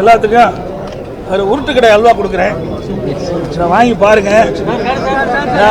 எல்லாத்துக்கும் ஒரு உருட்டு கடை அல்வா கொடுக்குறேன். வாங்கி பாருங்க. ஆ,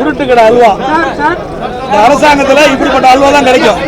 உருட்டு கடை அல்வா. இந்த அரசாங்கத்தில் இப்படிப்பட்ட அல்வா தான் கிடைக்கும்.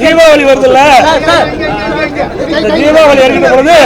தீபாவளி வருதுல்ல? இந்த தீபாவளி இறங்கிட்ட பொழுது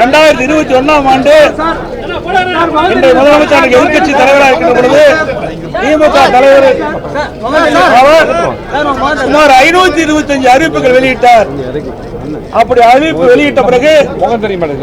ரெண்டாயிரத்தி இருபத்தி ஒன்னாம் ஆண்டு முதலமைச்சர் எதிர்கட்சி தலைவராக இருக்கிற பொழுது திமுக தலைவர் அவர் சுமார் ஐநூத்தி இருபத்தஞ்சு அறிவிப்புகள் வெளியிட்டார் அப்படி அறிவிப்பு வெளியிட்ட பிறகு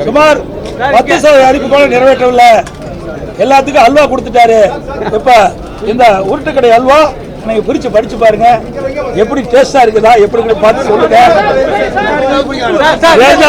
சுமார் பத்து சதவீத அறிவிப்புகள் நிறைவேற்றவில்லை எல்லாத்துக்கும் அல்வா கொடுத்துட்டாரு இப்ப இந்த உருட்டுக்கடை அல்வா நீங்க பிரிச்சு படிச்சு பாருங்க எப்படி டேஸ்டா இருக்குதா எப்படி பார்த்து சொல்லுங்க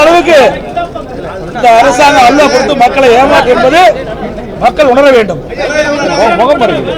அளவுக்கு இந்த அரசாங்கம் அல்ல கொடுத்து மக்களை ஏமாற்று என்பது மக்கள் உணர வேண்டும். முகம் பாருங்க.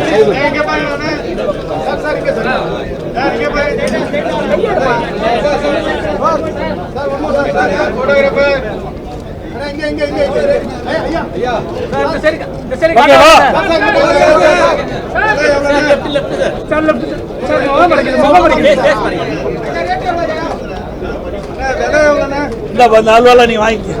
இந்த இந்த வேலை நீ வாங்கிக்க.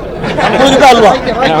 உங்களுக்கு தான் அல்வா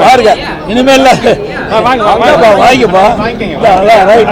பாருங்க இனிமே இல்ல வாங்கிக்கப்பா வாங்கிக்கப்பா இந்த அல்வா, right.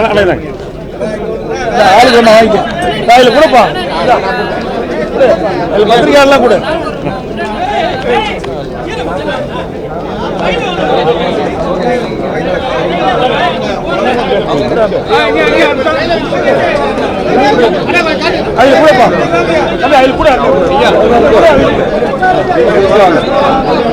இந்த ஆளுக்கு ஒன்று வாங்கிக்க. அதில் கொடுப்பா. இந்தா. கொடு. அதுல பத்திரிக்கையாளர்லாம் கொடு.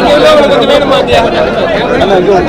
அதில் கொடுப்பா தம்பி, அதில் கூட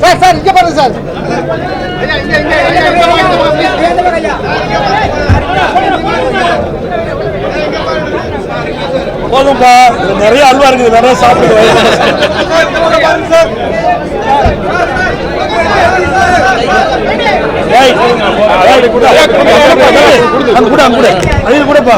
சார் சார் இங்க பாருங்க சார் போதும்பா. நிறைய அல்வா இருக்குது. நிறைய சாப்பிடுவேன் ஏய், அங்க குடு, அதில் கூடப்பா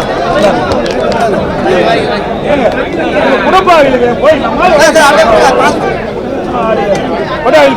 கொடுப்பா போய்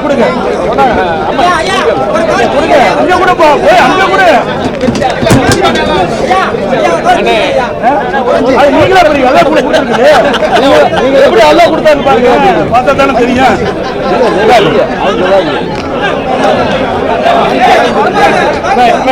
கொடுங்க. கூடப்பா போய் அங்க கொடு. நீங்களே பாருங்க அதான் கூட கொடுத்துருக்குது நீங்க எப்படி அல்லா கொடுத்தாங்க பாருங்க. பார்த்தா தானே தெரியும்.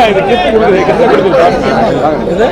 இது கிஃப்ட் கொடுக்குது கிஃப்ட் கொடுக்குது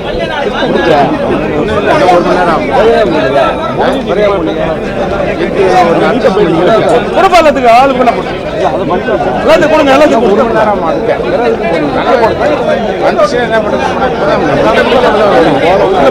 கொடுப்பா எல்லாத்துக்கு ஆளு பண்ண போட்டு எல்லாத்துக்கும் கொடுங்க எல்லாத்துக்கும் கொடுங்க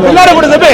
பின்னாடி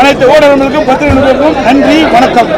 அனைத்து ஊடகங்களுக்கும் பத்திரிகைகளுக்கும் நன்றி வணக்கம்.